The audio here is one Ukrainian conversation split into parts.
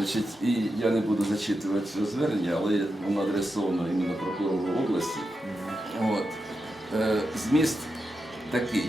Значить, і я не буду зачитувати це звернення, але воно адресовано іменно прокурору області. От. Е, зміст такий.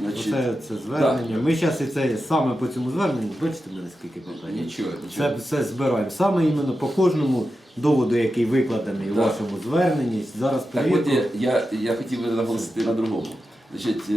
Значить, Оце це звернення. Ми зараз і це саме по цьому зверненню, бачите мене скільки питань? Нічого, нічого. Це все збираємо. Саме іменно по кожному доводу, який викладений у Так. вашому зверненні. Зараз Так от я, я, я хотів би наголосити на другому. Значить, е,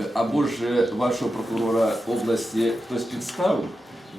е, або ж е, вашого прокурора області хтось підставив,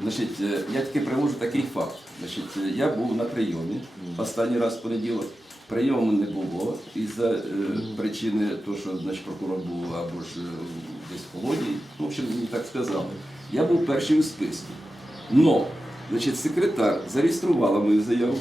значить, е, я тільки привожу такий факт. Значить, е, я був на прийомі останній раз в понеділок. Прийому не було із-за е, причини того, що значить, прокурор був або ж е, десь в холоді. Ну, в общем, мені так сказали. Я був перший у списку. Но, значить, секретар зареєструвала мою заяву.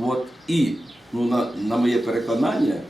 От, і ну, на, на моє переконання,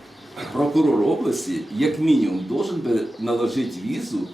прокурор області, як мінімум, должен би наложити візу,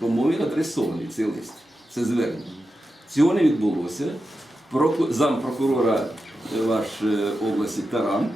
кому він адресований цей лист. Це звернення. Цього не відбулося. Проку- Зампрокурора вашої е, області Таран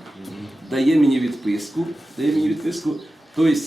дає мені відписку, дає мені відписку. Тобто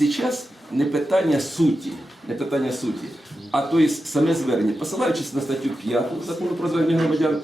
зараз не питання суті, не питання суті, а тобто саме звернення, посилаючись на статтю 5 закону про звернення громадян,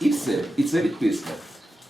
і все, і це відписка.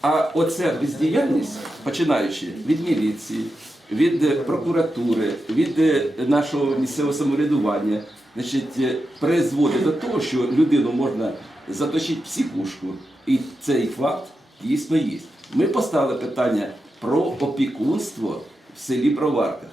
А оця бездіяльність, починаючи від міліції, від е, прокуратури, від е, нашого місцевого самоврядування, значить, е, призводить до того, що людину можна заточити в психушку. І цей факт дійсно є. Ми поставили питання про опікунство в селі Броварка.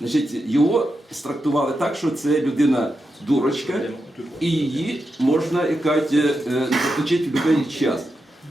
Значить, його страктували так, що це людина дурочка, і її можна якать, е, заточити в будь-який час.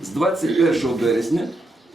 З 21 березня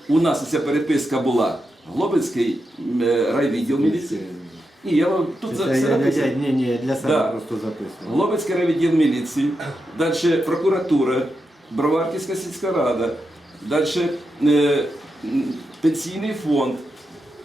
у нас ця переписка була Глобинський е, райвідділ міліції. Ні, я вам тут Це я, я, ні, ні, для себе Да. просто записую. Глобицький райвідділ міліції, далі прокуратура, Броварківська сільська рада, далі е, пенсійний фонд,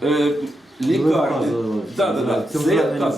е, вказували все, Да, да, да, це я.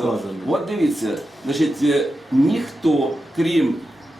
От дивіться, значить, е, ніхто, крім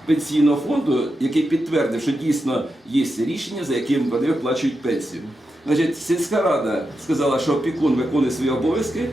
пенсійного фонду, який підтвердив, що дійсно є рішення, за яким вони виплачують пенсію. Значить, сільська рада сказала, що опікун виконує свої обов'язки,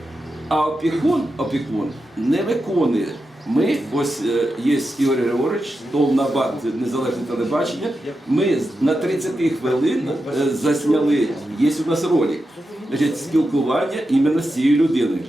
а опікун, опікун не виконує. Ми, ось е, є Ігор Григорович, Толнабад, незалежне телебачення. Ми на 30 хвилин е, засняли, є у нас ролик, значить, спілкування іменно з цією людиною.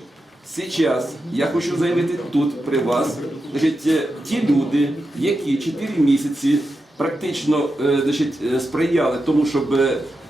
Сейчас я хочу заявити тут при вас, значить, е, ті люди, які 4 місяці практично е, значить, е, сприяли тому, щоб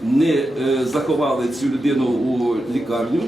не заховали цю людину у лікарню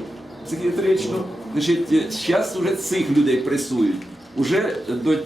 психіатричну, значить, зараз вже цих людей пресують. Уже до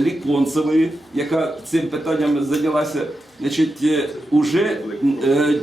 Ліконцевої, яка цим питанням зайнялася, значить, уже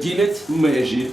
ділять межі.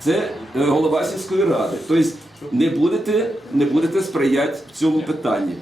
Це голова сільської ради. Тобто не будете, не будете сприяти цьому питанні.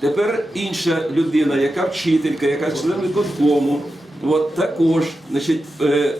Тепер інша людина, яка вчителька, яка член виконкому, от також значить, е,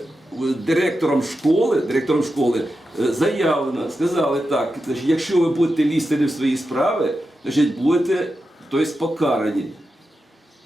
директором школи, директором школи е, заявлено, сказали так, якщо ви будете лізти не в свої справи, значить будете тобто, покарані.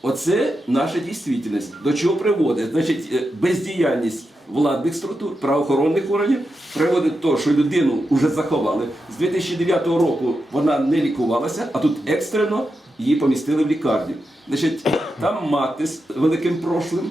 Оце наша дійсність. До чого приводить? Значить, е, бездіяльність владних структур, правоохоронних органів приводить до того, що людину вже заховали. З 2009 року вона не лікувалася, а тут екстрено її помістили в лікарню. Значить, там мати з великим прошлим,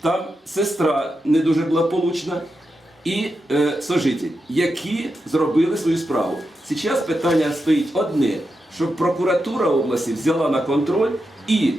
там сестра не дуже благополучна і е, сожитель, які зробили свою справу. Зараз питання стоїть одне, щоб прокуратура області взяла на контроль і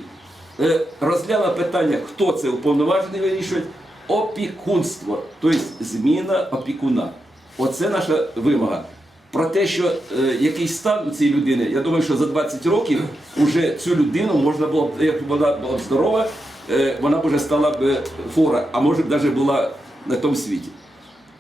розглянула питання, хто це уповноважений вирішує, опікунство, тобто зміна опікуна. Оце наша вимога. Про те, що е, який стан у цієї людини, я думаю, що за 20 років вже цю людину можна було б, як вона була б здорова, е, вона б вже стала б е, фора, а може б навіть була на тому світі.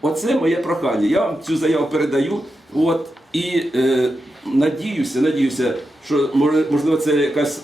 Оце моє прохання. Я вам цю заяву передаю. От, і е, надіюся, надіюся, що може, можливо це якась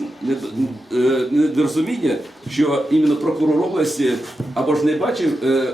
е, недорозуміння, що іменно прокурор області або ж не бачив. Е,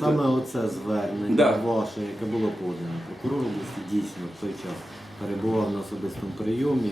Саме оце звернення Да. ваше, яке було подано. Прокурор області дійсно в той час перебував на особистому прийомі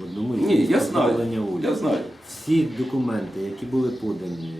в одному із ні, я знаю. Я знаю. Всі документи, які були подані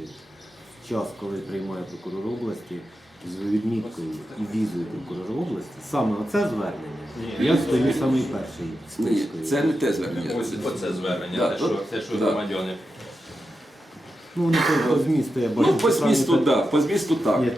в час, коли приймає прокурор області, з відміткою і візою прокурора області, саме оце звернення, я стою самий перший Ні, спискою. це не те звернення. Ось оце звернення, Да, те, що, от- те, що да. громадяни. Ну, вони по, по змісту я бачу. Ну, по що змісту, так- да, по змісту так. Ні,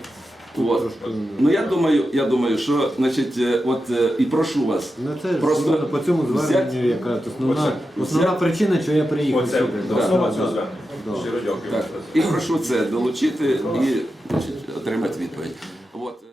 От. Ну я думаю, я думаю, що значить, е, от е, і прошу вас. Ну, це Просто по цьому взять- зверненню якраз основна, основна причина, що я приїхав Оце сюди. Да, основа да, цього да. звернення. Щиро дякую. Так, і прошу це долучити і значить, отримати відповідь. От.